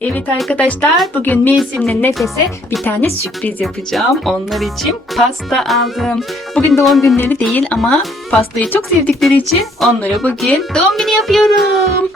Evet arkadaşlar bugün Mevsim'le Nefes'e bir tane sürpriz yapacağım. Onlar için pasta aldım. Bugün doğum günleri değil ama pastayı çok sevdikleri için onlara bugün doğum günü yapıyorum.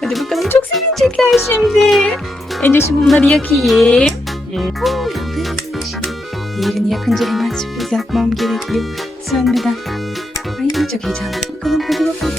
Hadi bakalım çok sevinecekler şimdi. Önce şu mumları yakayım. Hmm. Diğerini yakınca hemen sürpriz yapmam gerekiyor. Sönmeden. Ay çok heyecanlı. Bakalım bakalım.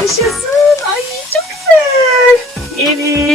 Yaşasın. Ay çok güzel. Evet.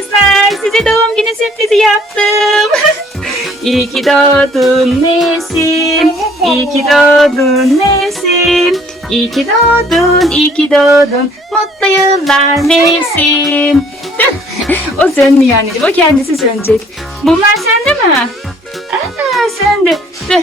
Kızlar size doğum günü sürprizi yaptım. İyi ki doğdun Nesim. İyi ki doğdun Nesim. İyi ki doğdun, iyi ki doğdun. Mutlu yıllar Nesim. o sönmüyor anneciğim. O kendisi sönecek. Bunlar sende mi? Aa, söndü.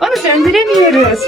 Onu söndüremiyoruz.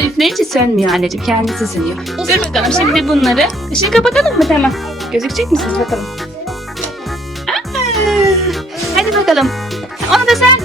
Onu üfleyince sönmüyor anneciğim. Kendisi sönüyor. Dur bakalım şimdi bunları. Işığı kapatalım mı? Tamam. Gözükecek misiniz bakalım? Aa, hadi bakalım. Onu da sen.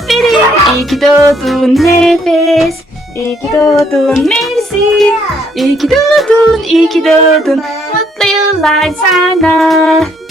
Aferin. İyi ki doğdun nefes. İyi ki doğdun mevsim. İyi ki doğdun, iyi ki doğdun. Mutlu yıllar sana.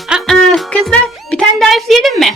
Aa, kızlar bir tane daha üfleyelim mi?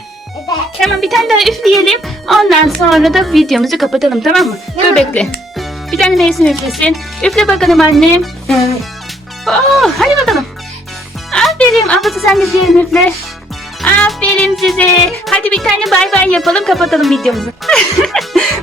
Tamam bir tane daha üfleyelim. Ondan sonra da videomuzu kapatalım tamam mı? Dur bekle. Bir tane mevsim üflesin. Üfle bakalım annem. Oh, hadi bakalım. Aferin. Ablası sen de diğerini üfle. Aferin size. Hadi bir tane bay bay yapalım kapatalım videomuzu.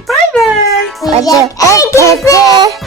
bay bay. Hadi herkese